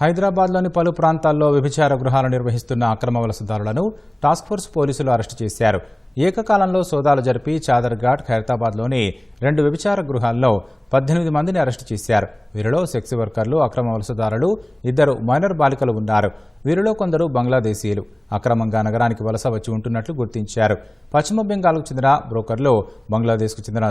హైదరాబాద్లోని పలు ప్రాంతాల్లో వ్యభిచార గృహాలు నిర్వహిస్తున్న అక్రమ వలసదారులను టాస్క్ ఫోర్స్ పోలీసులు అరెస్టు చేశారు. ఏకకాలంలో సోదాలు జరిపి చాదర్ఘాట్ ఖైరతాబాద్లోని రెండు వ్యభిచార గృహాల్లో పద్దెనిమిది మందిని అరెస్టు చేశారు. వీరిలో సెక్స్ వర్కర్లు అక్రమ వలసదారులు ఇద్దరు మైనర్ బాలికలు ఉన్నారు. వీరిలో కొందరు బంగ్లాదేశీయులు. అక్రమంగా నగరానికి వలస వచ్చి ఉంటున్నట్లు గుర్తించారు. పశ్చిమ బెంగాల్కు చెందిన బ్రోకర్లు బంగ్లాదేశ్కు చెందిన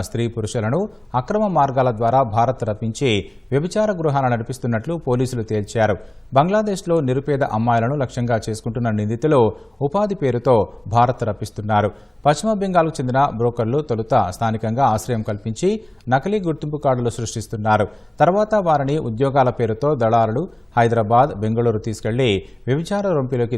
స్త్రీ పురుషులను అక్రమ మార్గాల ద్వారా భారత్ రప్పించి వ్యభిచార గృహాలను నడిపిస్తున్నట్లు పోలీసులు తేల్చారు. బంగ్లాదేశ్లో నిరుపేద అమ్మాయిలను లక్ష్యంగా చేసుకుంటున్న నిందితులు ఉపాధి పేరుతో భారత్ రప్పిస్తున్నారు. పశ్చిమ బెంగాల్కు చెందిన బ్రోకర్లు తొలుత స్థానికంగా ఆశ్రయం కల్పించి నకిలీ గుర్తింపు కార్డులు సృష్టిస్తున్నారు. తర్వాత వారిని ఉద్యోగాల పేరుతో దళారులు హైదరాబాద్ బెంగళూరు తీసుకెళ్ళి వ్యభిచార రొంపిలోకి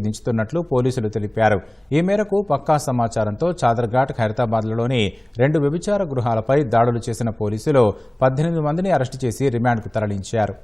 దించుతున్నట్లు పోలీసులు తెలిపారు. ఈ మేరకు పక్కా సమాచారంతో చాదర్ఘాట్ ఖైరతాబాద్లలోని రెండు వ్యభిచార గృహాలపై దాడులు చేసిన పోలీసులు పద్దెనిమిది మందిని అరెస్టు చేసి రిమాండ్కు తరలించారు.